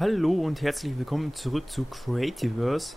Hallo und herzlich willkommen zurück zu Creativerse.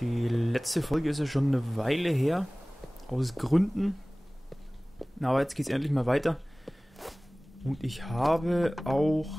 Die letzte Folge ist ja schon eine Weile her, aus Gründen. Aber jetzt geht es endlich mal weiter. Und ich habe auch,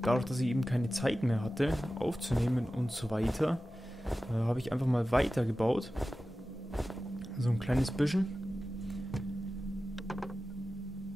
dadurch, dass ich eben keine Zeit mehr hatte, aufzunehmen und so weiter, äh, habe ich einfach mal weitergebaut. So ein kleines bisschen.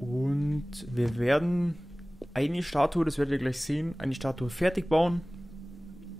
Und wir werden eine Statue, das werdet ihr gleich sehen, eine Statue fertig bauen.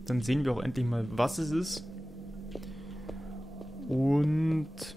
Dann sehen wir auch endlich mal, was es ist. Und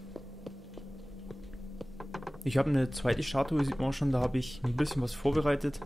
ich habe eine zweite Statue, sieht man auch schon, da habe ich ein bisschen was vorbereitet.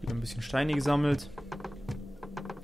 Wieder ein bisschen Steine gesammelt.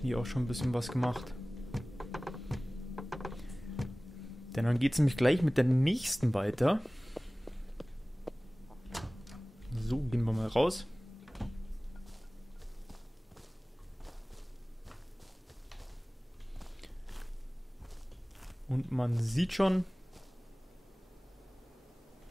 Hier auch schon ein bisschen was gemacht. Denn dann geht es nämlich gleich mit der nächsten weiter. So, gehen wir mal raus. Und man sieht schon,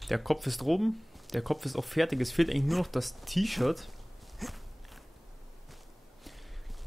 der Kopf ist oben. Der Kopf ist auch fertig. Es fehlt eigentlich nur noch das T-Shirt.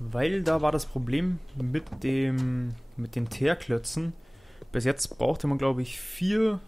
Weil da war das Problem mit dem mit den Teerklötzen. Bis jetzt brauchte man, glaube ich, vier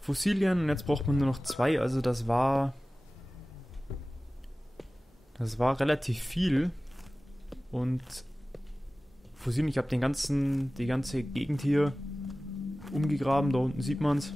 Fossilien und jetzt braucht man nur noch zwei. Also das war das war relativ viel. Und Fossilien, ich habe den ganzen die ganze Gegend hier umgegraben. Da unten sieht man es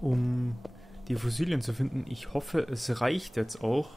um die Fossilien zu finden. Ich hoffe, es reicht jetzt auch,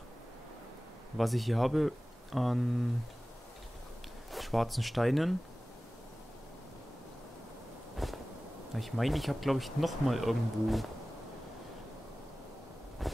was ich hier habe an schwarzen Steinen. Ich meine, ich habe, glaube ich, nochmal irgendwo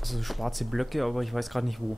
so schwarze Blöcke, aber ich weiß gerade nicht wo.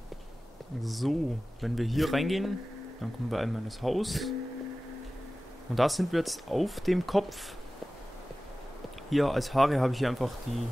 So, wenn wir hier reingehen, dann kommen wir einmal in das Haus. Und da sind wir jetzt auf dem Kopf hier als Haare habe ich hier einfach die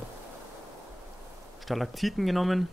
Stalaktiten genommen.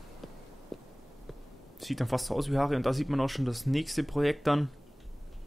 Sieht dann fast so aus wie Haare. Und da sieht man auch schon das nächste Projekt dann.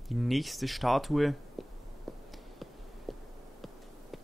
Die nächste Statue.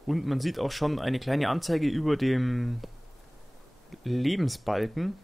Und man sieht auch schon eine kleine Anzeige über dem Lebensbalken.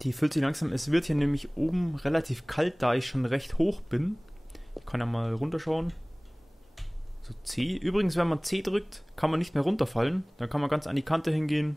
Die füllt sich langsam. Es wird hier nämlich oben relativ kalt, da ich schon recht hoch bin. Ich kann ja mal runterschauen. So C. Übrigens, wenn man C drückt, kann man nicht mehr runterfallen. Dann kann man ganz an die Kante hingehen.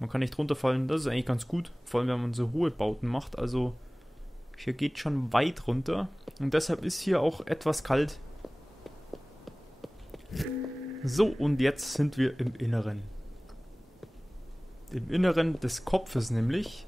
Man kann nicht runterfallen. Das ist eigentlich ganz gut. Vor allem, wenn man so hohe Bauten macht. Also, hier geht schon weit runter. Und deshalb ist hier auch etwas kalt. So, und jetzt sind wir im Inneren. Im Inneren des Kopfes nämlich.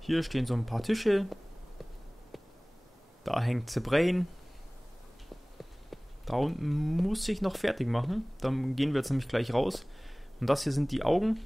Hier stehen so ein paar Tische. Da hängt The Brain. Da unten muss ich noch fertig machen. Dann gehen wir jetzt nämlich gleich raus. Und das hier sind die Augen.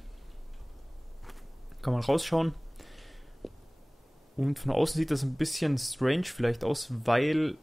Kann man rausschauen. Und von außen sieht das ein bisschen strange vielleicht aus, weil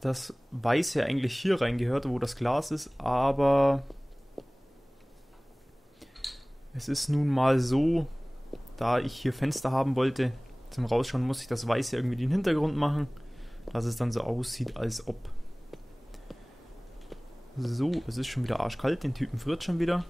das Weiße eigentlich hier reingehört, wo das Glas ist. Aber es ist nun mal so, da ich hier Fenster haben wollte, zum Rausschauen muss ich das Weiße irgendwie den Hintergrund machen, dass es dann so aussieht, als ob so, es ist schon wieder arschkalt, den Typen friert schon wieder.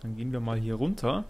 Dann gehen wir mal hier runter.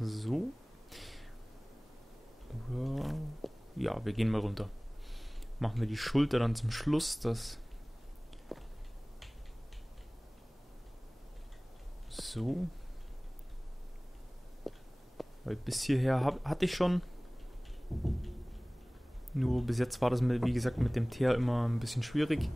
So. Ja, wir gehen mal runter. Machen wir die Schulter dann zum Schluss, das... So. Weil bis hierher hab, hatte ich schon nur bis jetzt war das, mit, wie gesagt, mit dem Teer immer ein bisschen schwierig.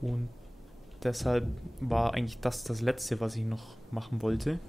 Und deshalb war eigentlich das das Letzte, was ich noch machen wollte.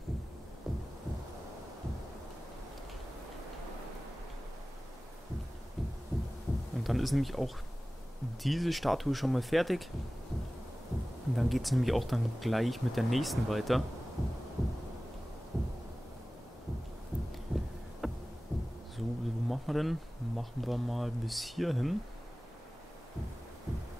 Und dann ist nämlich auch diese Statue schon mal fertig. Und dann geht es nämlich auch dann gleich mit der nächsten weiter. Machen wir denn? Machen wir mal bis hierhin.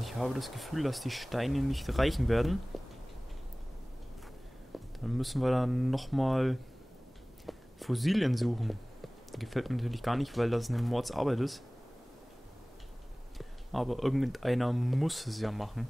Ich habe das Gefühl, dass die Steine nicht reichen werden. Dann müssen wir dann nochmal Fossilien suchen. Gefällt mir natürlich gar nicht, weil das eine Mordsarbeit ist. Aber irgendeiner muss es ja machen.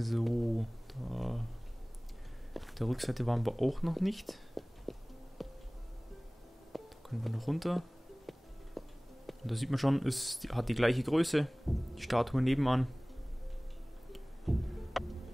So, da. Auf der Rückseite waren wir auch noch nicht. Da können wir noch runter. Und da sieht man schon, es hat die gleiche Größe. Die Statue nebenan.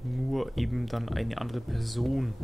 Nur eben dann eine andere Person.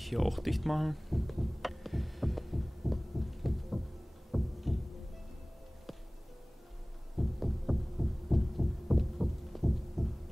Eigentlich hier auch dicht machen.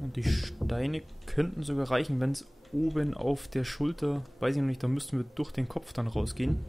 Und die Steine könnten sogar reichen, wenn es oben auf der Schulter, weiß ich noch nicht, da müssten wir durch den Kopf dann rausgehen.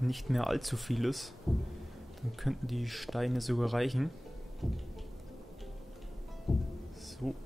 Nicht mehr allzu vieles. Dann könnten die Steine sogar reichen. So.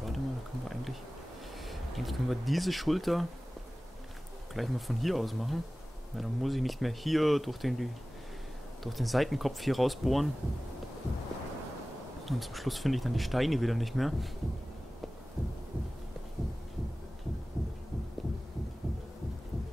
Warte mal, da können wir eigentlich... Eigentlich können wir diese Schulter gleich mal von hier aus machen. Ja, dann muss ich nicht mehr hier durch den, die, durch den Seitenkopf hier rausbohren. Und zum Schluss finde ich dann die Steine wieder nicht mehr.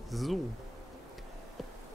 So.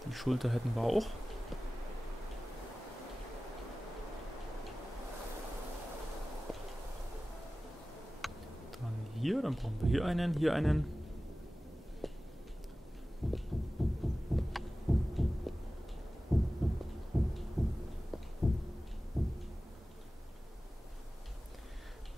Die Schulter hätten wir auch. hier, dann brauchen wir hier einen, hier einen.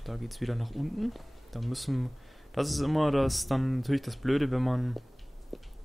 Da geht es wieder nach unten. Da müssen. Das ist immer das dann natürlich das Blöde, wenn man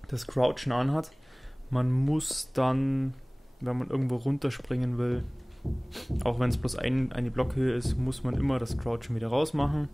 das Crouchen anhat. Man muss dann, wenn man irgendwo runterspringen will, auch wenn es bloß ein, eine Blockhöhe ist, muss man immer das Crouchen wieder rausmachen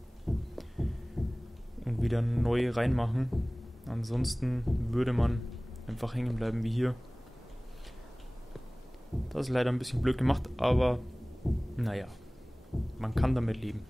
und wieder neu reinmachen. Ansonsten würde man einfach hängen bleiben wie hier. Das ist leider ein bisschen blöd gemacht, aber naja, man kann damit leben.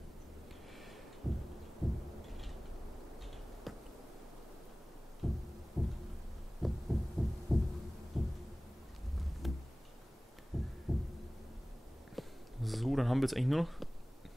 So, dann haben wir jetzt eigentlich nur noch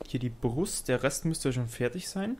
hier die Brust. Der Rest müsste schon fertig sein.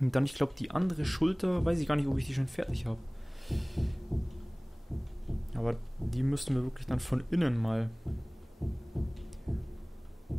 Und dann, ich glaube, die andere Schulter, weiß ich gar nicht, ob ich die schon fertig habe. Aber die müssten wir wirklich dann von innen mal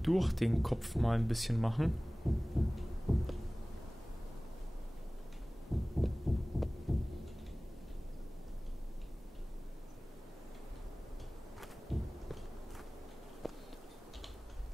durch den Kopf mal ein bisschen machen.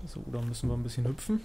So, da müssen wir ein bisschen hüpfen.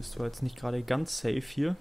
Ist zwar jetzt nicht gerade ganz safe hier.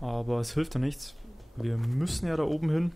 Aber es hilft ja nichts. Wir müssen ja da oben hin.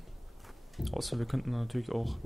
Außer wir könnten natürlich auch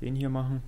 den hier machen.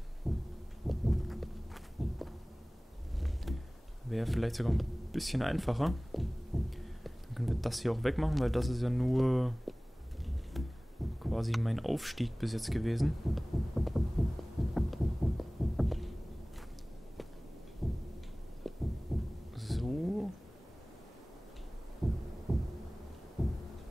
Wäre vielleicht sogar ein bisschen einfacher. Dann können wir das hier auch wegmachen, weil das ist ja nur quasi mein Aufstieg bis jetzt gewesen.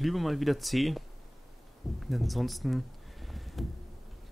Lieber mal wieder C. Denn ansonsten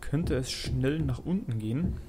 könnte es schnell nach unten gehen.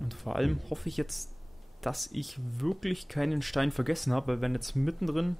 Und vor allem hoffe ich jetzt, dass ich wirklich keinen Stein vergessen habe, weil wenn jetzt mittendrin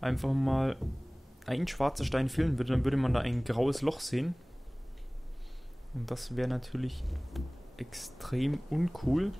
einfach mal ein schwarzer Stein fehlen würde, dann würde man da ein graues Loch sehen. Und das wäre natürlich extrem uncool.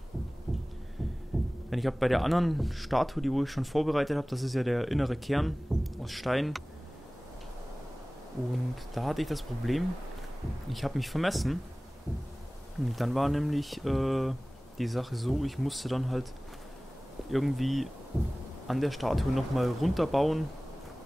Denn ich habe bei der anderen Statue, die wo ich schon vorbereitet habe, das ist ja der innere Kern aus Stein. Und da hatte ich das Problem, ich habe mich vermessen. Und dann war nämlich äh, die Sache so, ich musste dann halt irgendwie an der Statue nochmal runterbauen,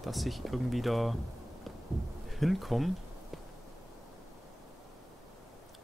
dass ich irgendwie da hinkomme.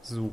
So.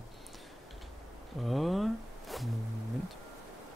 Äh, Moment.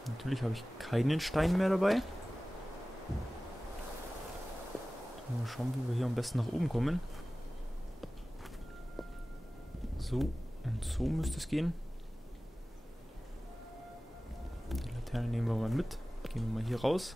Natürlich habe ich keinen Stein mehr dabei. Mal schauen, wie wir hier am besten nach oben kommen. So und so müsste es gehen. Die Laterne nehmen wir mal mit. Gehen wir mal hier raus.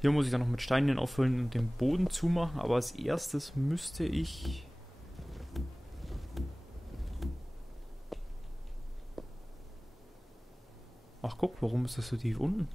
Hier muss ich dann noch mit Steinen auffüllen und den Boden zumachen. Aber als erstes müsste ich Ach guck, warum ist das so tief unten?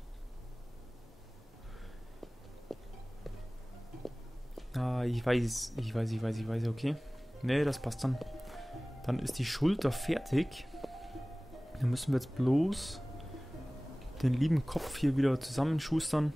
Ah, ich weiß, ich weiß, ich weiß, ich weiß, okay. Nee, das passt dann. Dann ist die Schulter fertig. Dann müssen wir jetzt bloß den lieben Kopf hier wieder zusammenschustern.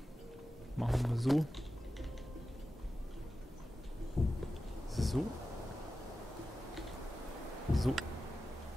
Machen wir so. So. So.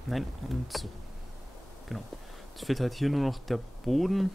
Nein, und so. Genau. Jetzt fehlt halt hier nur noch der Boden.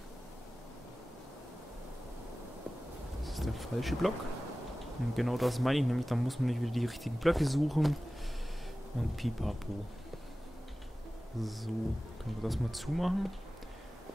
Das ist der falsche Block. Und genau das meine ich, nämlich da muss man nicht wieder die richtigen Blöcke suchen. Und pipapo. So, können wir das mal zumachen.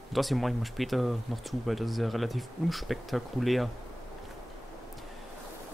Und das hier mache ich mal später noch zu, weil das ist ja relativ unspektakulär.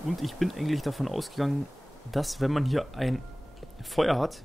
Und ich bin eigentlich davon ausgegangen, dass wenn man hier ein Feuer hat,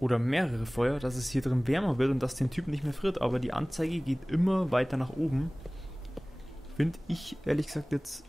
oder mehrere Feuer, dass es hier drin wärmer wird und dass den Typ nicht mehr friert. Aber die Anzeige geht immer weiter nach oben. Finde ich ehrlich gesagt jetzt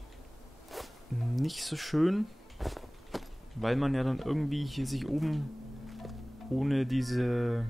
nicht so schön, weil man ja dann irgendwie hier sich oben ohne diese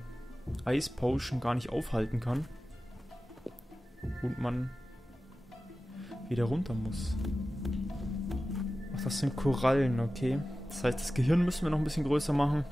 Eispotion gar nicht aufhalten kann. Und man wieder runter muss. Ach, das sind Korallen, okay. Das heißt, das Gehirn müssen wir noch ein bisschen größer machen.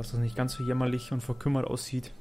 Dass das nicht ganz so jämmerlich und verkümmert aussieht.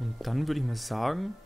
Und dann würde ich mal sagen,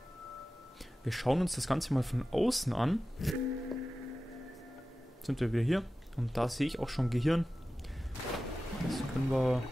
wir schauen uns das Ganze mal von außen an. Sind wir wieder hier. Und da sehe ich auch schon Gehirn. Das können wir,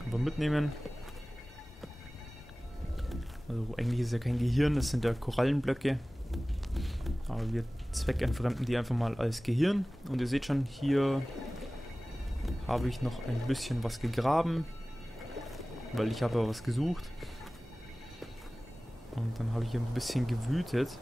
können wir mitnehmen. Also eigentlich ist ja kein Gehirn, das sind ja Korallenblöcke. Aber wir zweckentfremden die einfach mal als Gehirn. Und ihr seht schon, hier habe ich noch ein bisschen was gegraben weil ich habe was gesucht. Und dann habe ich hier ein bisschen gewütet.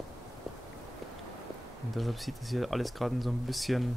Und deshalb sieht das hier alles gerade so ein bisschen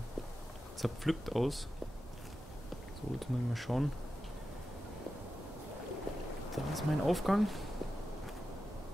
zerpflückt aus. So, jetzt muss ich mal schauen. Da ist mein Aufgang.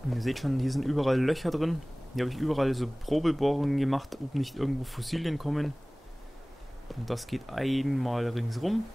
Und ihr seht schon, hier sind überall Löcher drin. Hier habe ich überall so Probebohrungen gemacht, ob nicht irgendwo Fossilien kommen. Und das geht einmal ringsrum.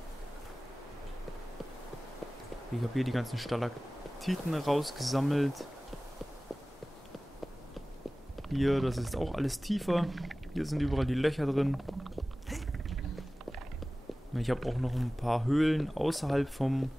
Ich habe hier die ganzen Stalaktiten rausgesammelt. Hier, das ist auch alles tiefer. Hier sind überall die Löcher drin. Ich habe auch noch ein paar Höhlen außerhalb vom,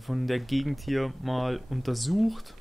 von der Gegend hier mal untersucht.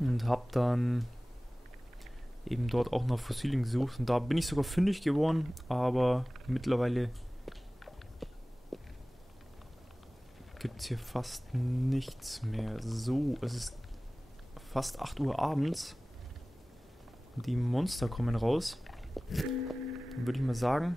Und habe dann eben dort auch nach Fossilien gesucht. Und da bin ich sogar fündig geworden. Aber mittlerweile gibt es hier fast nichts mehr. So, es ist fast 8 Uhr abends. Die Monster kommen raus. Dann würde ich mal sagen,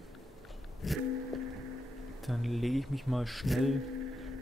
dann lege ich mich mal schnell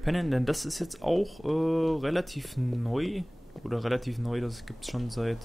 pennen, denn das ist jetzt auch äh, relativ neu. Oder relativ neu, das gibt es schon seit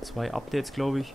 zwei Updates, glaube ich.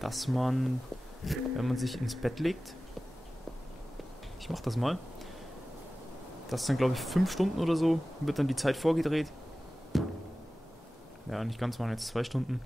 Dass man, wenn man sich ins Bett legt, ich mach das mal. Das ist dann, glaube ich, fünf Stunden oder so. Wird dann die Zeit vorgedreht. Ja, nicht ganz, waren jetzt zwei Stunden.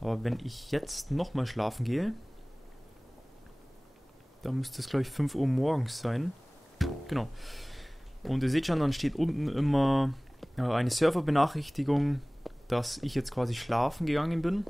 Aber wenn ich jetzt nochmal schlafen gehe, dann müsste es, glaube ich, 5 Uhr morgens sein. Genau. Und ihr seht schon, dann steht unten immer eine Serverbenachrichtigung, dass ich jetzt quasi schlafen gegangen bin.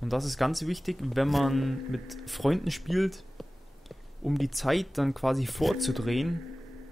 Und das ist ganz wichtig, wenn man mit Freunden spielt, um die Zeit dann quasi vorzudrehen,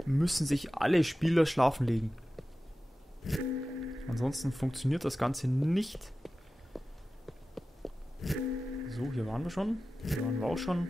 müssen sich alle Spieler schlafen legen. Ansonsten funktioniert das Ganze nicht. So, hier waren wir schon. Hier waren wir auch schon.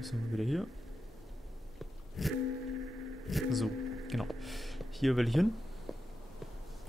Sind wir wieder hier. So, genau. Hier will ich hin.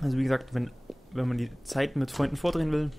Also wie gesagt, wenn, wenn man die Zeit mit Freunden vordrehen will,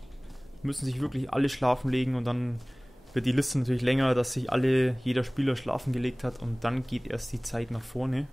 müssen sich wirklich alle schlafen legen und dann wird die Liste natürlich länger, dass sich alle, jeder Spieler schlafen gelegt hat und dann geht erst die Zeit nach vorne.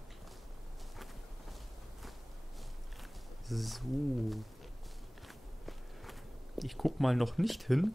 So. Ich guck mal noch nicht hin.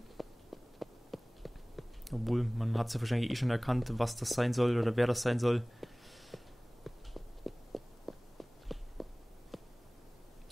Obwohl, man hat es ja wahrscheinlich eh schon erkannt, was das sein soll oder wer das sein soll.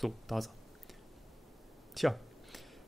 So, da ist er. Tja,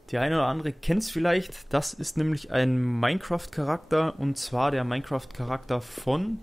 Die eine oder andere kennt es vielleicht. Das ist nämlich ein Minecraft-Charakter und zwar der Minecraft-Charakter von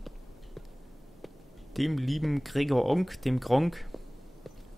dem lieben Gregor Onk, dem Gronk.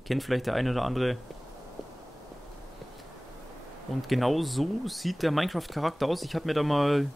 Kennt vielleicht der eine oder andere. Und genau so sieht der Minecraft-Charakter aus. Ich habe mir da mal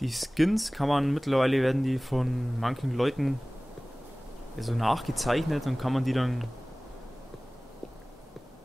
die Skins, kann man mittlerweile werden die von manchen Leuten so nachgezeichnet und kann man die dann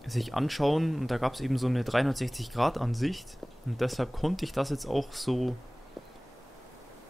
sich anschauen und da gab es eben so eine 360 Grad Ansicht und deshalb konnte ich das jetzt auch so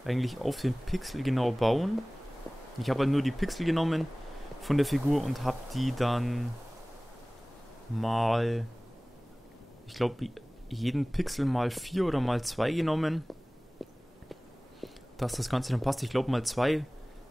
eigentlich auf den Pixel genau bauen. Ich habe halt nur die Pixel genommen von der Figur und habe die dann mal, ich glaube, jeden Pixel mal 4 oder mal 2 genommen, dass das Ganze dann passt. Ich glaube mal 2,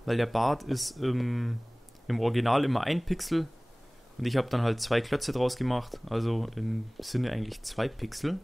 weil der Bart ist im, im Original immer ein Pixel und ich habe dann halt zwei Klötze draus gemacht, also im Sinne eigentlich zwei Pixel.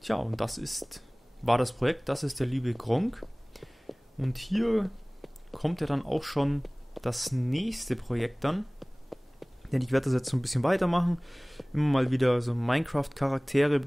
Tja, und das ist, war das Projekt, das ist der liebe Gronk. Und hier kommt ja dann auch schon das nächste Projekt dann. Denn ich werde das jetzt so ein bisschen weitermachen. Immer mal wieder so Minecraft-Charaktere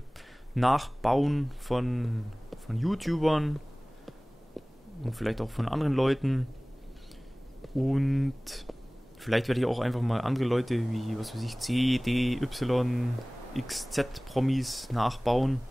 nachbauen von, von YouTubern und vielleicht auch von anderen Leuten. Und Vielleicht werde ich auch einfach mal andere Leute wie, was weiß ich, C, D, Y, X, Z Promis nachbauen.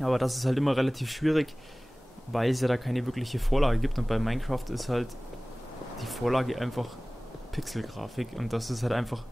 Aber das ist halt immer relativ schwierig, weil es ja da keine wirkliche Vorlage gibt. Und bei Minecraft ist halt die Vorlage einfach Pixelgrafik. Und das ist halt einfach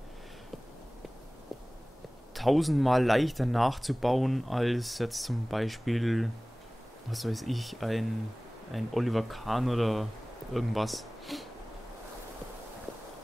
tausendmal leichter nachzubauen als jetzt zum Beispiel, was weiß ich, ein, ein Oliver Kahn oder irgendwas.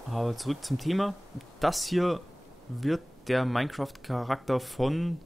Aber zurück zum Thema. Das hier wird der Minecraft-Charakter von,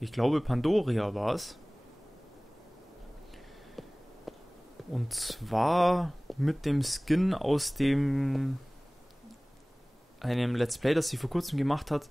ich glaube, Pandoria war es. Und zwar mit dem Skin aus dem einem Let's Play, das sie vor kurzem gemacht hat.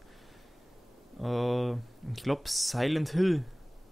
Äh, ich glaube Silent Hill.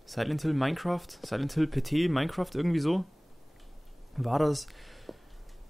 Silent Hill Minecraft, Silent Hill PT Minecraft irgendwie so war das.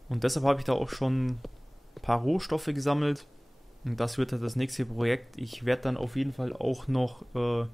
Und deshalb habe ich da auch schon ein paar Rohstoffe gesammelt. Und das wird halt das nächste Projekt. Ich werde dann auf jeden Fall auch noch, äh,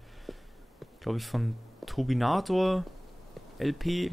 glaube ich, von Turbinator LP,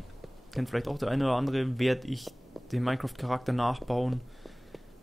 kennt vielleicht auch der eine oder andere, werde ich den Minecraft-Charakter nachbauen.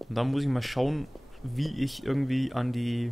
Und dann muss ich mal schauen, wie ich irgendwie an die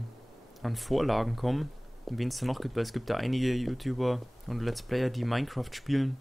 an Vorlagen komme. Wen es da noch gibt, weil es gibt ja einige YouTuber und Let's Player, die Minecraft spielen.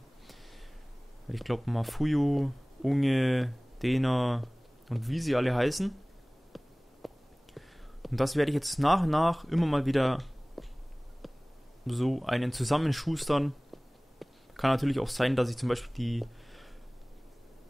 Ich glaube Mafuyu, Unge, Dena und wie sie alle heißen. Und das werde ich jetzt nach und nach immer mal wieder so einen zusammenschustern. Kann natürlich auch sein, dass ich zum Beispiel die,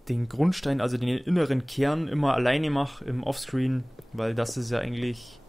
den Grundstein, also den inneren Kern immer alleine mache im Offscreen, weil das ist ja eigentlich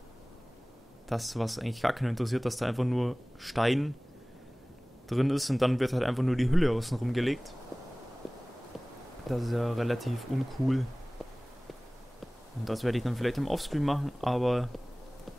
das, was eigentlich gar keinen interessiert, dass da einfach nur Stein drin ist und dann wird halt einfach nur die Hülle außenrum gelegt. Das ist ja relativ uncool. Und das werde ich dann vielleicht im Offscreen machen, aber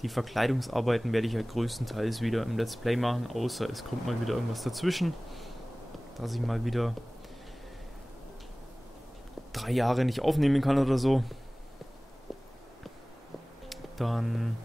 die Verkleidungsarbeiten werde ich ja größtenteils wieder im Let's Play machen, außer es kommt mal wieder irgendwas dazwischen, dass ich mal wieder drei Jahre nicht aufnehmen kann oder so. Dann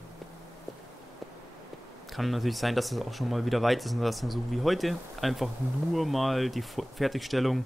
kann natürlich sein, dass das auch schon mal wieder weit ist und dass dann so wie heute einfach nur mal die Fertigstellung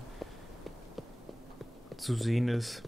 zu sehen ist.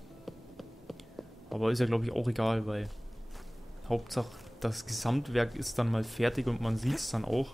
Aber ist ja glaube ich auch egal, weil Hauptsache das Gesamtwerk ist dann mal fertig und man sieht es dann auch.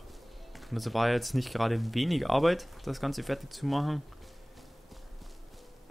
Und es war jetzt nicht gerade wenig Arbeit, das Ganze fertig zu machen.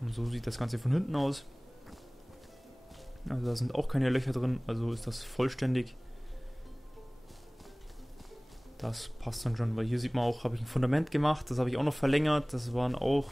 Und so sieht das Ganze von hinten aus. Also da sind auch keine Löcher drin, also ist das vollständig. Das passt dann schon, weil hier sieht man auch, habe ich ein Fundament gemacht, das habe ich auch noch verlängert. Das waren auch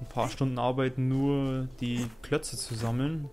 ein paar Stunden Arbeit, nur die Klötze zu sammeln.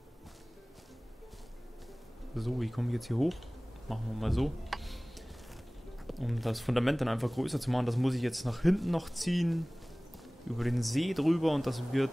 So, wie komme ich jetzt hier hoch? Machen wir mal so. Um das Fundament dann einfach größer zu machen, das muss ich jetzt nach hinten noch ziehen. Über den See drüber und das wird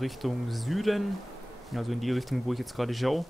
Richtung Süden. Also in die Richtung, wo ich jetzt gerade schaue.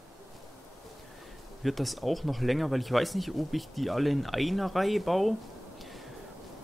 Wird das auch noch länger, weil ich weiß nicht, ob ich die alle in einer Reihe baue.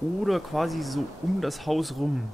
Oder quasi so um das Haus rum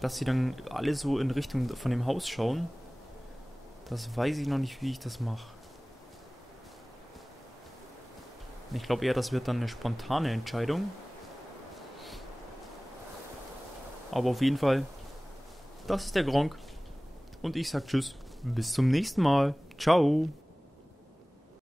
dass sie dann alle so in Richtung von dem Haus schauen. Das weiß ich noch nicht, wie ich das mache. Ich glaube eher, das wird dann eine spontane Entscheidung. Aber auf jeden Fall, das ist der Gronk. Und ich sag Tschüss. Bis zum nächsten Mal. Ciao.